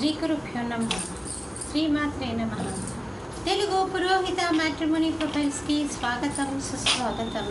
శ్రీగురుభ్యో నమ. శ్రీమాత్రే నమ. తెలుగు పురోహిత మ్యాట్రిమోనీ ప్రొఫైల్స్కి స్వాగతం సుస్వాగతం.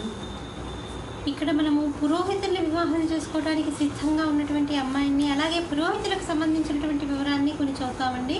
ఇక్కడ మనము పురోహితుల్ని వివాహం చేసుకోవడానికి సిద్ధంగా ఉన్నటువంటి అమ్మాయిని అలాగే పురోహితులకు సంబంధించినటువంటి వివరాన్ని కొన్ని చదువుతామండి.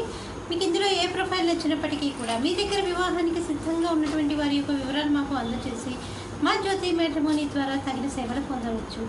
మీకు ఇందులో ఏ ప్రొఫైల్ నచ్చినప్పటికీ కూడా మీ దగ్గర వివాహానికి సిద్ధంగా ఉన్నటువంటి వారి యొక్క వివరాలు మాకు అందజేసి మా జ్యోతి మ్యాట్రిమోనీ ద్వారా తగిన సేవలు పొందవచ్చు.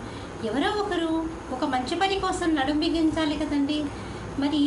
ఎవరో ఒకరు ఒక మంచి పని కోసం నడుం బిగించాలి కదండి. మరి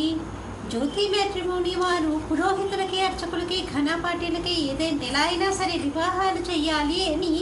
జ్యోతి మ్యాట్రిమోని వారు పురోహితులకి అర్చకులకి ఘనపాటీలకి ఏదైనా ఎలా అయినా సరే వివాహాలు చేయాలి అని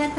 గత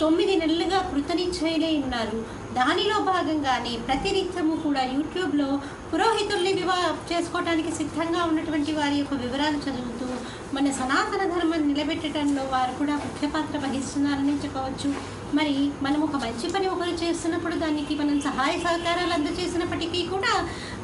తొమ్మిది నెలలుగా కృతనిశ్చయులై ఉన్నారు. దానిలో భాగంగానే ప్రతినిత్యము కూడా యూట్యూబ్లో పురోహితుల్ని వివాహ చేసుకోవడానికి సిద్ధంగా ఉన్నటువంటి వారి యొక్క వివరాలు చదువుతూ మన సనాతన ధర్మాన్ని నిలబెట్టడంలో వారు కూడా ముఖ్య పాత్ర వహిస్తున్నారని చెప్పవచ్చు. మరి మనం ఒక మంచి పని ఒకరు చేస్తున్నప్పుడు దానికి మనం సహాయ సహకారాలు అందజేసినప్పటికీ కూడా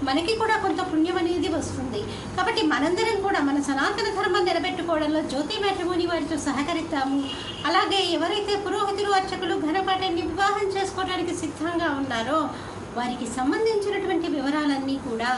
మనకి కూడా కొంత పుణ్యం అనేది వస్తుంది. కాబట్టి మనందరం కూడా మన సనాతన ధర్మం నిలబెట్టుకోవడంలో జ్యోతి మ్యాట్రిమోని వారితో సహకరిస్తాము అలాగే ఎవరైతే పురోహితులు అర్చకులు ఘనపాఠాన్ని వివాహం చేసుకోవడానికి సిద్ధంగా ఉన్నారో వారికి సంబంధించినటువంటి వివరాలన్నీ కూడా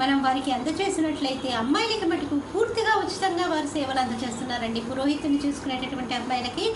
మనం వారికి అందజేసినట్లయితే అమ్మాయిలకి మటుకు పూర్తిగా ఉచితంగా వారు సేవలు అందజేస్తున్నారండి పురోహితుని చూసుకునేటటువంటి అమ్మాయిలకి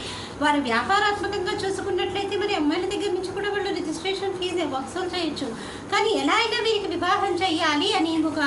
వారు వ్యాపారాత్మకంగా చూసుకున్నట్లయితే మరి అమ్మాయిల దగ్గర నుంచి కూడా వాళ్ళు రిజిస్ట్రేషన్ ఫీజు వసూలు చేయొచ్చు. కానీ ఎలా అయినా వీరికి వివాహం చేయాలి అని ఒక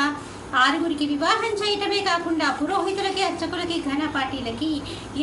ఆరుగురికి వివాహం చేయటమే కాకుండా పురోహితులకి అర్చకులకి ఘనపాటీలకి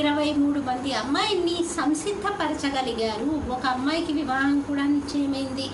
ఇరవై మూడు మంది అమ్మాయిని సంసిద్ధపరచగలిగారు. ఒక అమ్మాయికి వివాహం కూడా నిశ్చయమైంది.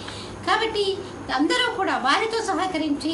కాబట్టి అందరూ కూడా వారితో సహకరించి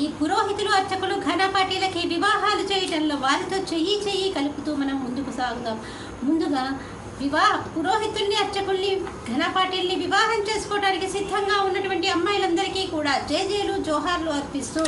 ఈ పురోహితులు అర్చకులు ఘనపాటీలకి వివాహాలు చేయటంలో వారితో చెయ్యి చెయ్యి కలుపుతూ మనం ముందుకు సాగుదాం. ముందుగా వివాహ పురోహితుల్ని అర్చకుల్ని ఘనపాటిల్ని వివాహం చేసుకోవడానికి సిద్ధంగా ఉన్నటువంటి అమ్మాయిలందరికీ కూడా జేజేలు జోహార్లు అర్పిస్తూ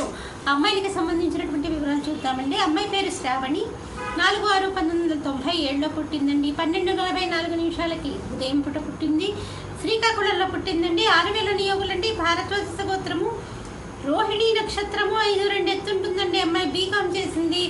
అమ్మాయిలకి సంబంధించినటువంటి వివరాలు చూద్దామండి. అమ్మాయి పేరు శ్రావణి. నాలుగు ఆరు పంతొమ్మిది వందల తొంభై ఏడులో పుట్టిందండి. పన్నెండు నలభై నాలుగు నిమిషాలకి ఉదయం పుట పుట్టింది. శ్రీకాకుళంలో పుట్టిందండి. ఆరు వేల నియోగులండి. భారతదేశ గోత్రము రోహిణి నక్షత్రము ఐదు రెండు ఎత్తుంటుందండి. అమ్మాయి బీకామ్ చేసింది.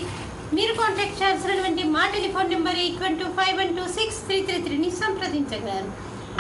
మీరు కాంటాక్ట్ చేయాల్సినటువంటి మా telephone number eight one two five one two six three three త్రీని సంప్రదించగలరు.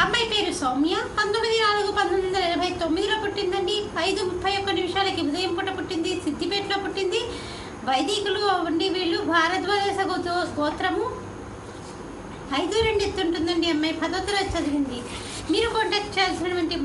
అమ్మాయి పేరు సౌమ్య. పంతొమ్మిది నాలుగు పంతొమ్మిది వందల ఎనభై తొమ్మిదిలో పుట్టిందండి. ఐదు ముప్పై ఒక్క నిమిషాలకి ఉదయం పూట పుట్టింది. సిద్దిపేటలో పుట్టింది. వైదికులు ఉండి వీళ్ళు భారద్వాజ గోత్రము ఐదు రెండు ఎత్తుంటుందండి అమ్మాయి. పదో తరగతి చదివింది. మీరు కాంటాక్ట్ చేయాల్సి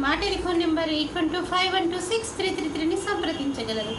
మా telephone number eight one two five one two six three three త్రీని సంప్రదించగలరు.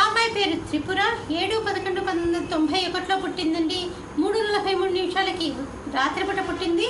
ఆ అమ్మాయి పేరు త్రిపుర. ఏడు పదకొండు పంతొమ్మిది వందల తొంభై ఒకటిలో పుట్టిందండి. మూడు నలభై మూడు నిమిషాలకి రాత్రిపూట పుట్టింది.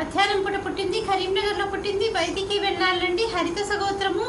మధ్యాహ్నం పూట పుట్టింది. కరీంనగర్లో పుట్టింది. బయటికి వెళ్ళాలండి హరిత సగోత్రము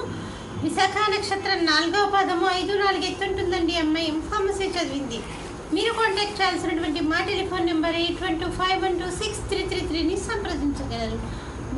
విశాఖ నక్షత్రం నాలుగవ పదము ఐదు నాలుగు ఎత్తుంటుందండి అమ్మాయి ఇన్ఫార్మసీ చదివింది. మీరు కాంటాక్ట్ చేయాల్సినటువంటి మా telephone number eight one two five one two six three three త్రీని సంప్రదించగలరు.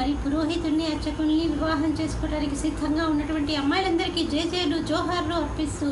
మరి పురోహితుల్ని అర్చకుల్ని వివాహం చేసుకోవడానికి సిద్ధంగా ఉన్నటువంటి అమ్మాయిలందరికీ జేజేలు జోహార్లు అర్పిస్తూ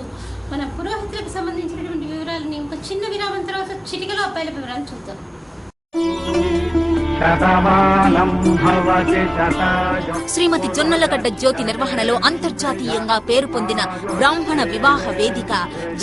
మన పురోహితులకు సంబంధించినటువంటి వివరాలని ఒక చిన్న విరామం తర్వాత చిటికలో అబ్బాయిల వివరాలు చూద్దాం. శ్రీమతి జొన్నలగడ్డ జ్యోతి నిర్వహణలో అంతర్జాతీయంగా పేరు పొందిన బ్రాహ్మణ వివాహ వేదిక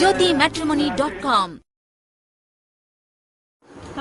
జ్యోతి మ్యాట్రిమోనీ డాట్ కామ్.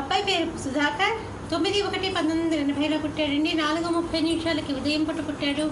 అబ్బాయి పేరు సుధాకర్. తొమ్మిది ఒకటి పంతొమ్మిది వందల ఎనభైలో పుట్టాడండి. నాలుగు ముప్పై నిమిషాలకి ఉదయం పుట్టు పుట్టాడు.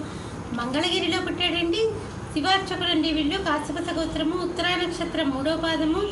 మంగళగిరిలో పుట్టాడండి. శివార్చకుడండి వీళ్ళు. కాశ్యపత గోత్రము ఉత్తరా నక్షత్రం మూడో పాదము.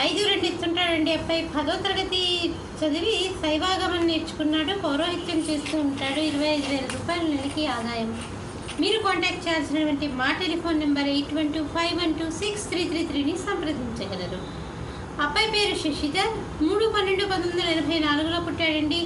ఐదు రెండు ఇస్తుంటాడండి అబ్బాయి. పదో తరగతి చదివి శైవాగమం నేర్చుకున్నాడు. పౌరోహిత్యం చేస్తూ ఉంటాడు. ఇరవై ఐదు వేల రూపాయల నెలకి ఆదాయం. మీరు కాంటాక్ట్ చేయాల్సినటువంటి మా telephone number eight one two five one two six three three త్రీని సంప్రదించగలరు. అబ్బాయి పేరు శశిధర్. మూడు పన్నెండు పంతొమ్మిది వందల ఎనభై నాలుగులో పుట్టాడండి.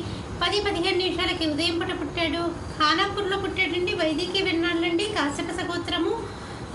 పది పదిహేను నిమిషాలకి ఉదయం పూట పుట్టాడు? ఖానాపూర్లో పుట్టాడండి. వైదికి విన్నాళ్ళండి. కాశ్యప సగోత్రము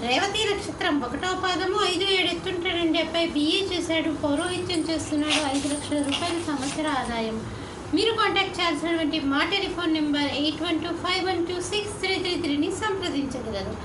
రేవతి నక్షత్రం ఒకటో పాదము ఐదు ఏడు ఎత్తుంటాడండి. అబ్బాయి బిఏ చేశాడు. పౌరోహిత్యం చేస్తున్నాడు. ఐదు లక్షల రూపాయల సంవత్సర ఆదాయం. మీరు కాంటాక్ట్ చేయాల్సినటువంటి మా telephone number eight one two five one two six three three త్రీని సంప్రదించగలరు.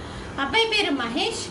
అబ్బాయి పేరు మహేష్.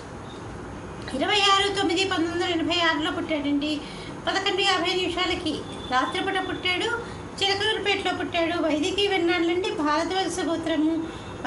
ఇరవై ఆరు తొమ్మిది పంతొమ్మిది వందల ఎనభై ఆరులో పుట్టాడండి. పదకొండు యాభై నిమిషాలకి రాత్రిపూట పుట్టాడు. చిలకలూరుపేటలో పుట్టాడు. వైదికీ వెన్నాళ్ళండి భారద్వాజ గోత్రము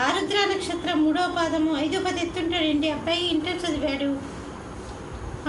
ఆరుద్ర నక్షత్రం మూడో పాదము ఐదో పది ఎత్తుంటాడండి అబ్బాయి ఇంటర్ చదివాడు.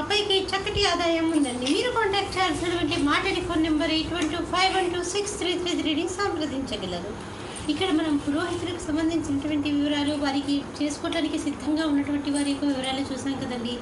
అబ్బాయికి చక్కటి ఆదాయం ఉందండి. మీరు కాంటాక్ట్ చేయాల్సినటువంటి మా telephone number eight one two five one two six three three త్రీని సంప్రదించగలరు. ఇక్కడ మనం పురోహితులకు సంబంధించినటువంటి వివరాలు వారికి చేసుకోవడానికి సిద్ధంగా ఉన్నటువంటి వారి యొక్క వివరాలు చూసాం కదండి.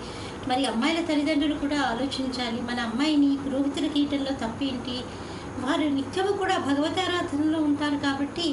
మరి అమ్మాయిల తల్లిదండ్రులు కూడా ఆలోచించాలి. మన అమ్మాయిని పురోహితుల కీటల్లో తప్పేంటి? వారు నిత్యము కూడా భగవతారాధనలో ఉంటారు కాబట్టి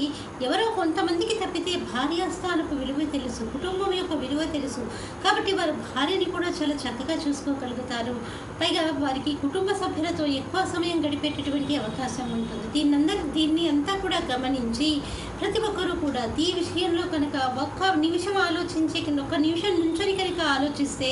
ఎవరో కొంతమందికి తప్పితే భార్యాస్థానపు విలువ తెలుసు కుటుంబం యొక్క విలువ తెలుసు. కాబట్టి వారు భార్యని కూడా చాలా చక్కగా చూసుకోగలుగుతారు. పైగా వారికి కుటుంబ సభ్యులతో ఎక్కువ సమయం గడిపేటటువంటి అవకాశం ఉంటుంది. దీన్నందరూ దీన్ని అంతా కూడా గమనించి ప్రతి ఒక్కరూ కూడా ఈ విషయంలో కనుక ఒక్క నిమిషం ఆలోచించి ఒక్క నిమిషం నుంచొని కనుక ఆలోచిస్తే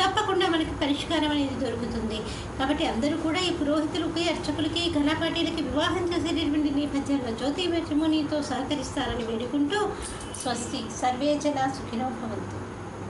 తప్పకుండా మనకి పరిష్కారం అనేది దొరుకుతుంది. కాబట్టి అందరూ కూడా ఈ పురోహితులకి అర్చకులకి కళాపాటీలకి వివాహం చేసేటటువంటి నేపథ్యంలో జ్యోతి మెట్రిమోనీతో సహకరిస్తారని వేడుకుంటూ స్వస్తి. సర్వే జన సుఖినో భవంతు.